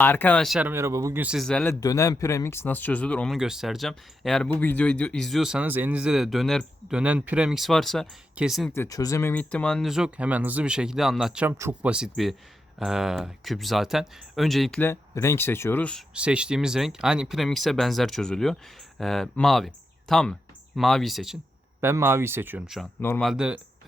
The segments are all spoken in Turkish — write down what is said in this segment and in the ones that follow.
Arkadaşlar merhaba. Bugün sizlerle dönen premix nasıl çözülür onu göstereceğim. Eğer bu videoyu izliyor- izliyorsanız elinizde de döner dönen premix varsa kesinlikle çözememe ihtimaliniz yok. Hemen hızlı bir şekilde anlatacağım. Çok basit bir e, küp zaten. Öncelikle renk seçiyoruz. Seçtiğimiz renk aynı premix'e benzer çözülüyor. E, mavi. Tamam mı? Maviyi seçin. Ben maviyi seçiyorum şu an. Normalde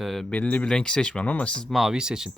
e, belirli bir renk seçmiyorum ama siz maviyi seçin.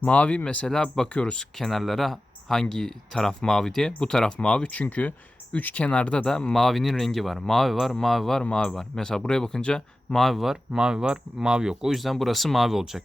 Mavi mesela bakıyoruz kenarlara hangi taraf mavi diye. Bu taraf mavi çünkü üç kenarda da mavinin rengi var. Mavi var, mavi var, mavi var. Mesela buraya bakınca mavi var, mavi var, mavi yok. O yüzden burası mavi olacak.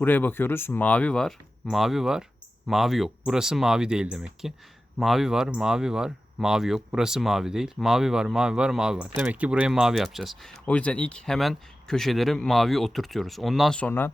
Buraya bakıyoruz mavi var, mavi var, mavi yok. Burası mavi değil demek ki. Mavi var, mavi var, mavi yok. Burası mavi değil. Mavi var, mavi var, mavi var. Demek ki burayı mavi yapacağız. O yüzden ilk hemen köşeleri mavi oturtuyoruz. Ondan sonra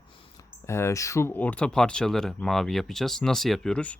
e, şu orta parçaları mavi yapacağız. Nasıl yapıyoruz?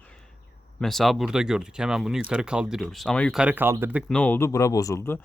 Mesela burada gördük. Hemen bunu yukarı kaldırıyoruz. Ama yukarı kaldırdık ne oldu? Bura bozuldu.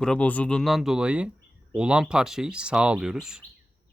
Bura bozulduğundan dolayı olan parçayı sağa alıyoruz.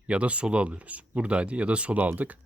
Ya da sola alıyoruz. Buradaydı ya da sola aldık.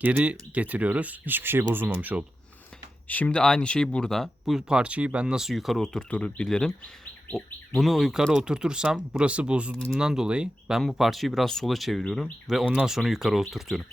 Geri getiriyoruz. Hiçbir şey bozulmamış oldu. Şimdi aynı şey burada. Bu parçayı ben nasıl yukarı oturtabilirim? Bunu yukarı oturtursam burası bozulduğundan dolayı ben bu parçayı biraz sola çeviriyorum ve ondan sonra yukarı oturtuyorum.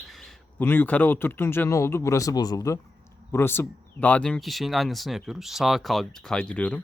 Bunu yukarı oturtunca ne oldu? Burası bozuldu. Burası daha deminki şeyin aynısını yapıyoruz. Sağa kay- kaydırıyorum.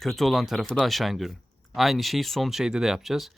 Kötü olan tarafı da aşağı indiriyorum. Aynı şeyi son şeyde de yapacağız.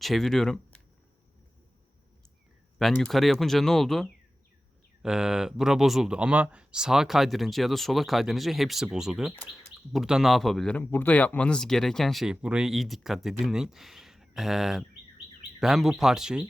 Çeviriyorum. Ben yukarı yapınca ne oldu? Ee, bura bozuldu ama sağa kaydırınca ya da sola kaydırınca hepsi bozuluyor. Burada ne yapabilirim? Burada yapmanız gereken şey, burayı iyi dikkatle dinleyin. Ee, ben bu parçayı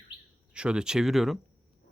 şöyle çeviriyorum.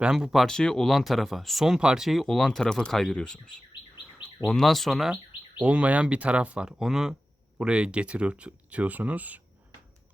Ben bu parçayı olan tarafa, son parçayı olan tarafa kaydırıyorsunuz. Ondan sonra olmayan bir taraf var. Onu buraya getiriyorsunuz.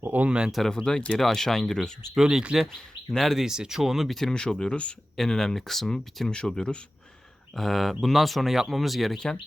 O olmayan tarafı da geri aşağı indiriyorsunuz. Böylelikle neredeyse çoğunu bitirmiş oluyoruz. En önemli kısmını bitirmiş oluyoruz. Ee, bundan sonra yapmamız gereken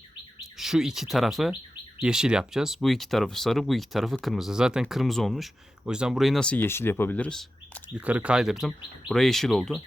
şu iki tarafı yeşil yapacağız. Bu iki tarafı sarı, bu iki tarafı kırmızı. Zaten kırmızı olmuş. O yüzden burayı nasıl yeşil yapabiliriz? Yukarı kaydırdım. Buraya yeşil oldu.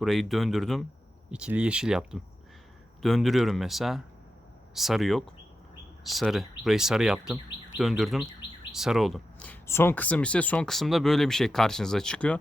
Burayı döndürdüm. İkili yeşil yaptım. Döndürüyorum mesela. Sarı yok. Sarı. Burayı sarı yaptım. Döndürdüm. Sarı oldu. Son kısım ise son kısımda böyle bir şey karşınıza çıkıyor.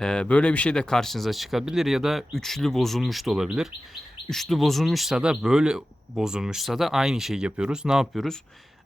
Ee, böyle bir şey de karşınıza çıkabilir ya da üçlü bozulmuş da olabilir. Üçlü bozulmuşsa da böyle bozulmuşsa da aynı şeyi yapıyoruz. Ne yapıyoruz?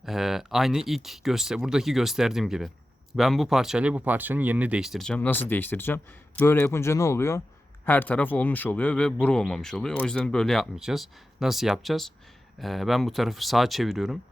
Ee, aynı ilk göster buradaki gösterdiğim gibi. Ben bu parçayla bu parçanın yerini değiştireceğim. Nasıl değiştireceğim? Böyle yapınca ne oluyor? Her taraf olmuş oluyor ve buru olmamış oluyor. O yüzden böyle yapmayacağız. Nasıl yapacağız? Ee, ben bu tarafı sağa çeviriyorum.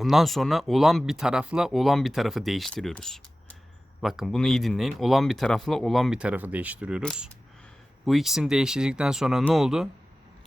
Ondan sonra olan bir tarafla olan bir tarafı değiştiriyoruz. Bakın bunu iyi dinleyin. Olan bir tarafla olan bir tarafı değiştiriyoruz. Bu ikisini değiştirdikten sonra ne oldu?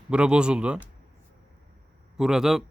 Bura bozuldu. Burada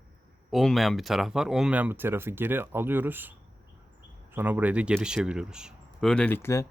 olmayan bir taraf var. Olmayan bir tarafı geri alıyoruz. Sonra burayı da geri çeviriyoruz. Böylelikle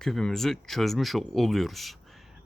küpümüzü çözmüş ol- oluyoruz.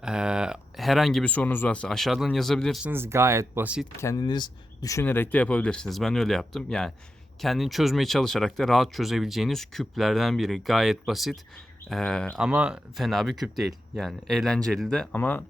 Ee, herhangi bir sorunuz varsa aşağıdan yazabilirsiniz. Gayet basit. Kendiniz düşünerek de yapabilirsiniz. Ben öyle yaptım. Yani kendini çözmeye çalışarak da rahat çözebileceğiniz küplerden biri. Gayet basit. Ee, ama fena bir küp değil. Yani eğlenceli de ama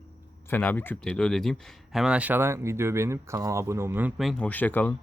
fena bir küp değil. Öyle diyeyim. Hemen aşağıdan videoyu beğenip kanala abone olmayı unutmayın. Hoşçakalın.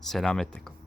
Selametle kalın.